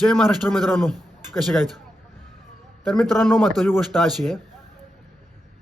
जय महाराष्ट्र मित्रांनो कसे काय तर मित्रांनो महत्त्वाची गोष्ट अशी आहे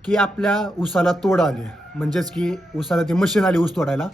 की आपल्या ऊसाला तोड आली आहे. म्हणजेच की ऊसाला ती मशीन आली ऊस तोडायला.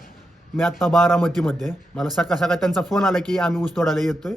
मी आत्ता बारामतीमध्ये मला सकाळ सकाळ त्यांचा फोन आला की आम्ही ऊस तोडायला येतोय.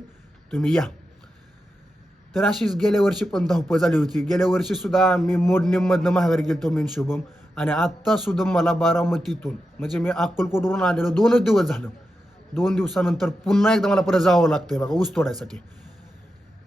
तुम्ही या. तर अशीच गेल्या वर्षी पण धावपळ झाली होती. गेल्या वर्षी सुद्धा मी मोडणीमधनं माघारी गेलो मी शुभम. आणि आत्तासुद्धा मला बारामतीतून म्हणजे मी अक्कलकोटवरून आलेलो दोनच दिवस झालं. दोन दिवसानंतर पुन्हा एकदा मला परत जावं लागतंय बघा ऊस तोडायसाठी.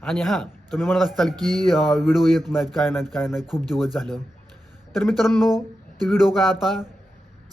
आणि हां तुम्ही म्हणत असताल की व्हिडिओ येत नाहीत काय नाहीत काय नाही खूप दिवस झालं. तर मित्रांनो ते व्हिडिओ काय आता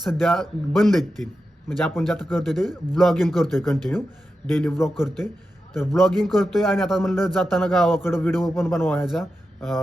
सध्या बंद आहेत ते. म्हणजे आपण जे आता करतोय ते व्लॉगिंग करतोय कंटिन्यू डेली व्लॉग करतोय. तर व्लॉगिंग करतोय आणि आता म्हणलं जाताना गावाकडं व्हिडिओ पण बनवायचा.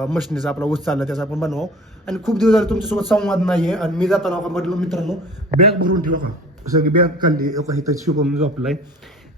मशनीचा आपला ऊस चालला त्याचा पण बनवावं. आणि खूप दिवस झाले तुमच्यासोबत संवाद नाही आहे आणि मी जाताना म्हटलं मित्रांनो बॅग भरून ठेवा का? सगळी बॅग काढली एका इथं शिकून झोपलाय.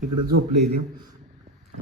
इकडे झोपलंय ते.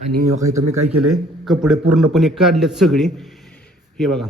आणि एका इथं मी काय केलंय कपडे पूर्णपणे काढलेत सगळे. हे बघा.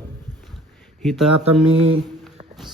इथं आता मी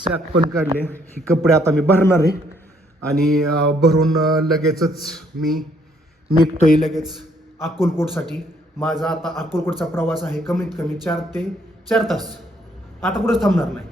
सॅक पण काढले. हे कपडे आता मी भरणार आहे. आणि भरून लगेचच मी निघतोय लगेच अक्कलकोटसाठी. माझा आता अक्कलकोटचा प्रवास आहे कमीत कमी चार ते चार तास. आता कुठंच थांबणार नाही.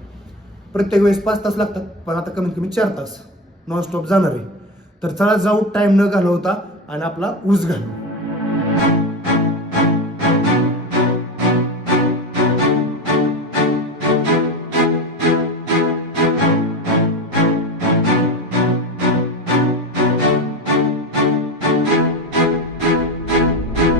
प्रत्येक वेळेस पाच तास लागतात पण आता कमीत कमी चार तास. नॉनस्टॉप जाणार आहे. तर चला जाऊ टाईम न घालवता आणि आपला ऊस घालू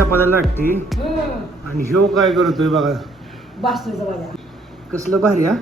आहे चपात्या लाटते आणि ह्यो काय करतोय बघा. कसलं भारी हा?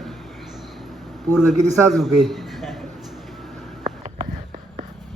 पोरग किती साजूक आहे.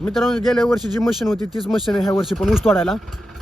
मित्रांनो गेल्या वर्षी जी मशीन होती तीच मशीन ह्या वर्षी पण ऊस तोडायला.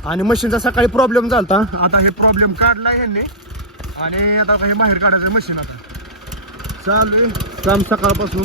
आणि मशीनचा सकाळी प्रॉब्लेम झाला आता हे प्रॉब्लेम काढला यांनी आणि आता हे बाहेर काढायचं मशीन आता. चालू काम सकाळपासून.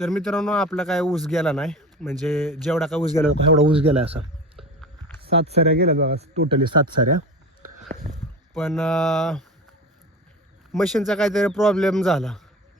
तर मित्रांनो आपला काय ऊस गेला नाही. म्हणजे जेवढा काय ऊस गेला एवढा ऊस गेला असा. सात साऱ्या गेल्या बघा टोटली सात साऱ्या. पण मशीनचा काहीतरी प्रॉब्लेम झाला.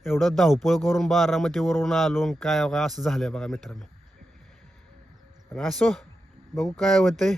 एवढं धावपळ करून बारामतीवरून आलो काय काय असं झालं बघा मित्रांनो. पण असो बघू काय होतंय.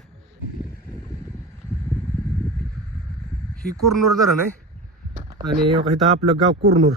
ही कुरनूर धरण आहे आणि इथं आपलं गाव कुरनूर.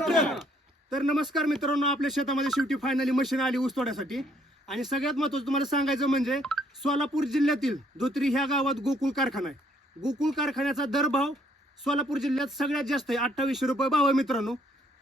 महाराष्ट्र तर नमस्कार मित्रांनो आपल्या शेतामध्ये शेवटी फायनली मशीन आली ऊस तोड्यासाठी. आणि सगळ्यात महत्वाचं तुम्हाला सांगायचं म्हणजे सोलापूर जिल्ह्यातील धोत्री ह्या गावात गोकुळ कारखाना आहे. गोकुळ कारखान्याचा दर भाव सोलापूर जिल्ह्यात सगळ्यात जास्त आहे अठ्ठावीसशे रुपये भाव आहे मित्रांनो.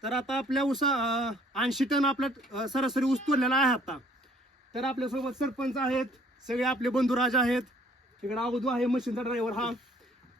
तर आता आपल्या ऊसा ऐंशी टन आपला सरासरी ऊस तोडलेला आहे आता. तर आपल्यासोबत सरपंच आहेत सगळे आपले बंधुराज आहेत. इकडे अवधू आहे मशीनचा ड्रायव्हर हा.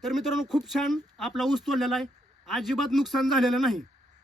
तर मित्रांनो खूप छान आपला ऊस तोडलेला आहे. अजिबात नुकसान झालेलं नाही.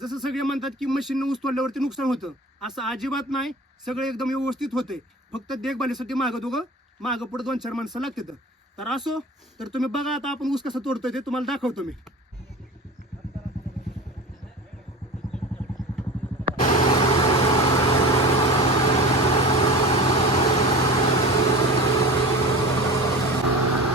जसं सगळे म्हणतात की मशीन ऊस तोडल्यावरती नुकसान होतं. असं अजिबात नाही. सगळं एकदम व्यवस्थित होते. फक्त देखभालीसाठी मागं दोघं मागं पुढे दोन चार माणसं लागतात. तर असो तर तुम्ही बघा आता आपण ऊस कसं तोडतोय ते तुम्हाला दाखवतो मी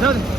जाऊ दे.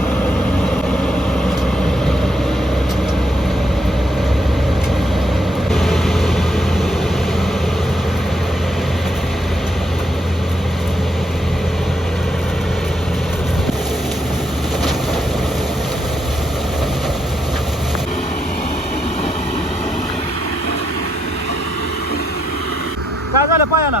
झालं पायाला.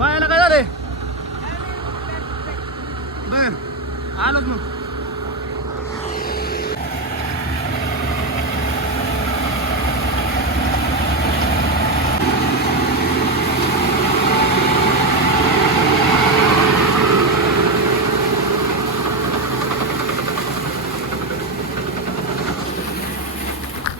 पायाला काय झाले बर आलोच मग.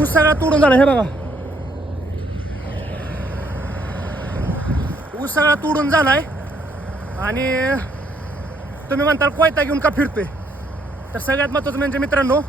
ऊस सगळा तोडून झाला हे बघा. ऊस सगळा तोडून झालाय. आणि तुम्ही म्हणताल कोयता घेऊन का फिरतोय? तर सगळ्यात महत्वाचं म्हणजे मित्रांनो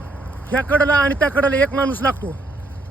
ह्या कडला आणि त्या कडला एक माणूस लागतो.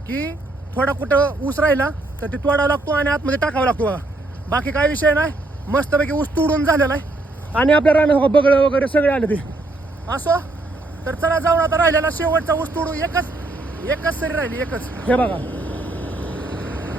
की थोडा कुठं ऊस राहिला तर ते तोडावा लागतो आणि आतमध्ये टाकावा लागतो. बघा बाकी काय विषय नाही. मस्तपैकी ऊस तोडून झालेला आहे. आणि आपल्या रानात बगळं वगैरे सगळे आले ते. असो? तर चला जाऊन आता राहिलेला शेवटचा ऊस तोडू. एकच एकच सरी राहिली एकच. हे बघा.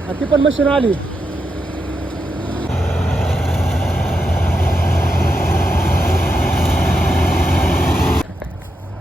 आणि ती पण मशीन आली.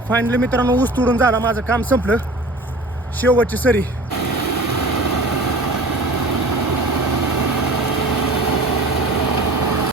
फायनली मित्रांनो ऊस तोडून झाला माझं काम संपलं. शेवटची सरी.